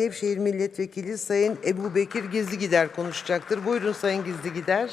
Nevşehir Milletvekili Sayın Ebu Bekir Gizli Gider konuşacaktır. Buyurun Sayın Gizli Gider.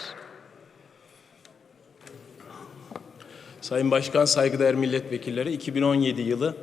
Sayın Başkan, saygıdeğer milletvekilleri 2017 yılı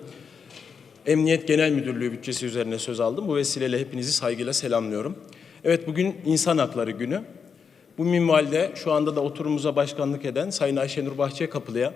Emniyet Genel Müdürlüğü bütçesi üzerine söz aldım. Bu vesileyle hepinizi saygıyla selamlıyorum. Evet bugün İnsan Hakları Günü. Bu minvalde şu anda da oturumuza başkanlık eden Sayın Ayşenur Bahçekapılı'ya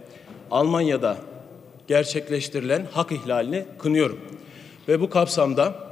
Almanya'da gerçekleştirilen hak ihlalini kınıyorum. Ve bu kapsamda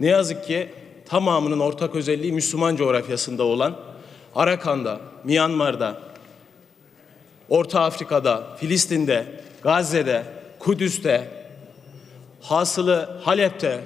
ne yazık ki tamamının ortak özelliği Müslüman coğrafyasında olan Arakan'da, Myanmar'da, Orta Afrika'da, Filistin'de, Gazze'de, Kudüs'te, hasılı Halep'te,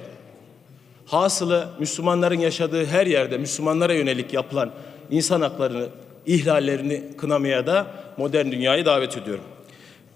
hasılı Müslümanların yaşadığı her yerde Müslümanlara yönelik yapılan insan haklarını ihlallerini kınamaya da modern dünyayı davet ediyorum.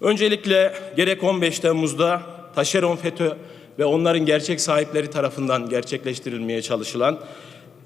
Öncelikle gerek 15 Temmuz'da taşeron FETÖ ve onların gerçek sahipleri tarafından gerçekleştirilmeye çalışılan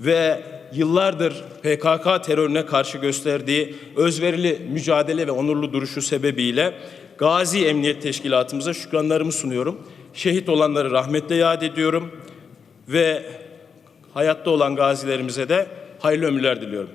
ve yıllardır PKK terörüne karşı gösterdiği özverili mücadele ve onurlu duruşu sebebiyle Gazi Emniyet Teşkilatımıza şükranlarımı sunuyorum. Şehit olanları rahmetle yad ediyorum ve hayatta olan gazilerimize de hayırlı ömürler diliyorum.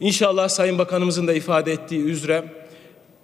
İnşallah Sayın Bakanımızın da ifade ettiği üzere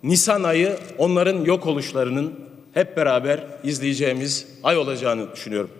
Nisan ayı onların yok oluşlarının hep beraber izleyeceğimiz ay olacağını düşünüyorum.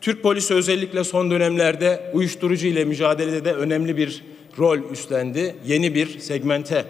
Türk polisi özellikle son dönemlerde uyuşturucu ile mücadelede de önemli bir rol üstlendi. Yeni bir segmente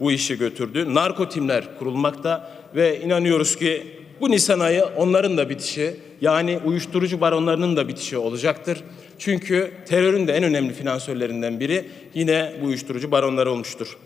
bu işi götürdü. Narko timler kurulmakta ve inanıyoruz ki bu Nisan ayı onların da bitişi yani uyuşturucu baronlarının da bitişi olacaktır. Çünkü terörün de en önemli finansörlerinden biri yine bu uyuşturucu baronları olmuştur.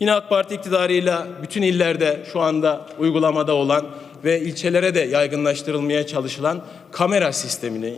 Yine AK Parti iktidarıyla bütün illerde şu anda uygulamada olan ve ilçelere de yaygınlaştırılmaya çalışılan kamera sistemini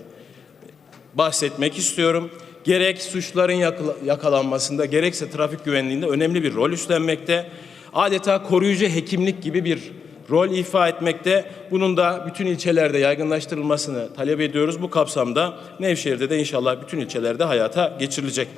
bahsetmek istiyorum. Gerek suçların yakala- yakalanmasında gerekse trafik güvenliğinde önemli bir rol üstlenmekte. Adeta koruyucu hekimlik gibi bir rol ifa etmekte. Bunun da bütün ilçelerde yaygınlaştırılmasını talep ediyoruz. Bu kapsamda Nevşehir'de de inşallah bütün ilçelerde hayata geçirilecek.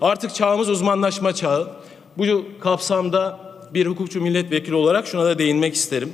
Artık çağımız uzmanlaşma çağı. Bu kapsamda bir hukukçu milletvekili olarak şuna da değinmek isterim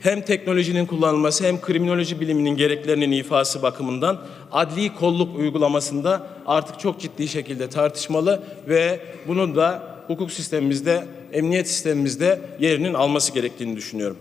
hem teknolojinin kullanılması hem kriminoloji biliminin gereklerinin ifası bakımından adli kolluk uygulamasında artık çok ciddi şekilde tartışmalı ve bunun da hukuk sistemimizde, emniyet sistemimizde yerinin alması gerektiğini düşünüyorum.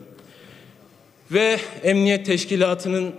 Ve emniyet teşkilatının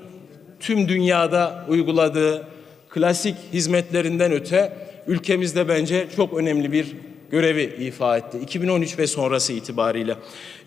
tüm dünyada uyguladığı klasik hizmetlerinden öte ülkemizde bence çok önemli bir görevi ifa etti. 2013 ve sonrası itibariyle.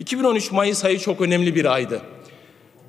2013 Mayıs ayı çok önemli bir aydı.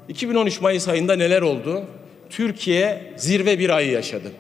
2013 Mayıs ayında neler oldu? Türkiye zirve bir ayı yaşadı.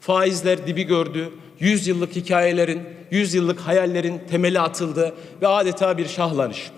Faizler dibi gördü. 100 yıllık hikayelerin, 100 yıllık hayallerin temeli atıldı ve adeta bir şahlanış.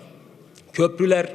Köprüler,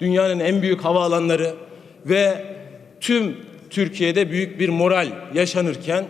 dünyanın en büyük havaalanları ve tüm Türkiye'de büyük bir moral yaşanırken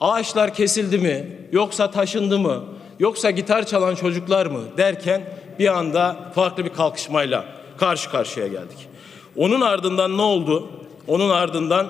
ağaçlar kesildi mi yoksa taşındı mı yoksa gitar çalan çocuklar mı derken bir anda farklı bir kalkışmayla karşı karşıya geldik. Onun ardından ne oldu? Onun ardından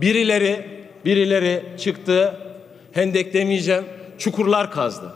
birileri birileri çıktı hendek demeyeceğim çukurlar kazdı.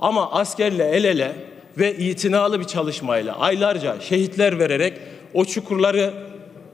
Ama askerle el ele ve itinalı bir çalışmayla aylarca şehitler vererek o çukurları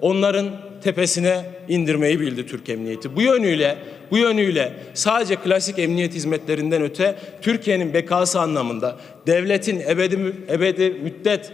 onların tepesine indirmeyi bildi Türk Emniyeti. Bu yönüyle bu yönüyle sadece klasik emniyet hizmetlerinden öte Türkiye'nin bekası anlamında devletin ebedi, ebedi müddet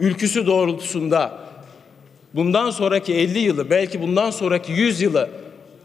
ülküsü doğrultusunda bundan sonraki 50 yılı belki bundan sonraki 100 yılı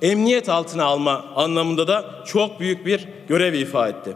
emniyet altına alma anlamında da çok büyük bir görev ifa etti.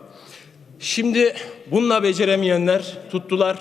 Şimdi bununla beceremeyenler tuttular.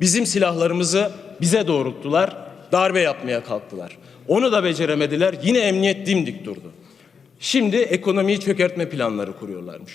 Bizim silahlarımızı bize doğrulttular. Darbe yapmaya kalktılar. Onu da beceremediler. Yine emniyet dimdik durdu. Şimdi ekonomiyi çökertme planları kuruyorlarmış.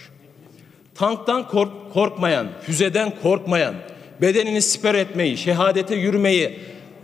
Tanktan kork- korkmayan, füzeden korkmayan, bedenini siper etmeyi, şehadete yürümeyi,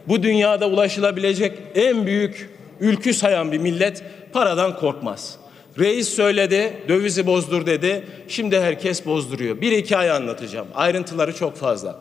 bu dünyada ulaşılabilecek en büyük ülkü sayan bir millet paradan korkmaz. Reis söyledi, dövizi bozdur dedi. Şimdi herkes bozduruyor. Bir hikaye anlatacağım. Ayrıntıları çok fazla.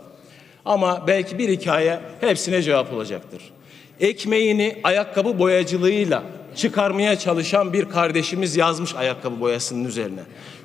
Ama belki bir hikaye hepsine cevap olacaktır. Ekmeğini ayakkabı boyacılığıyla çıkarmaya çalışan bir kardeşimiz yazmış ayakkabı boyasının üzerine.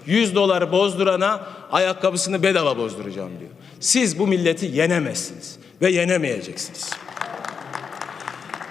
100 doları bozdurana ayakkabısını bedava bozduracağım diyor. Siz bu milleti yenemezsiniz ve yenemeyeceksiniz.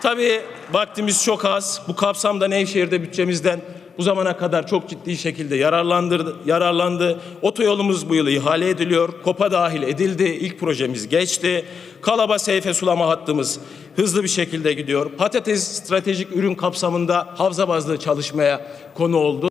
Tabii vaktimiz çok az. Bu kapsamda Nevşehir'de bütçemizden bu zamana kadar çok ciddi şekilde yararlandı. yararlandı. Otoyolumuz bu yıl ihale ediliyor. KOP'a dahil edildi. İlk projemiz geçti. Kalaba Seyfe sulama hattımız hızlı bir şekilde gidiyor. Patates stratejik ürün kapsamında havza bazlı çalışmaya konu oldu.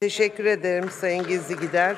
Teşekkür ederim Sayın Gizli Gider.